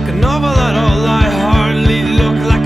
like a novel at all. I hardly look like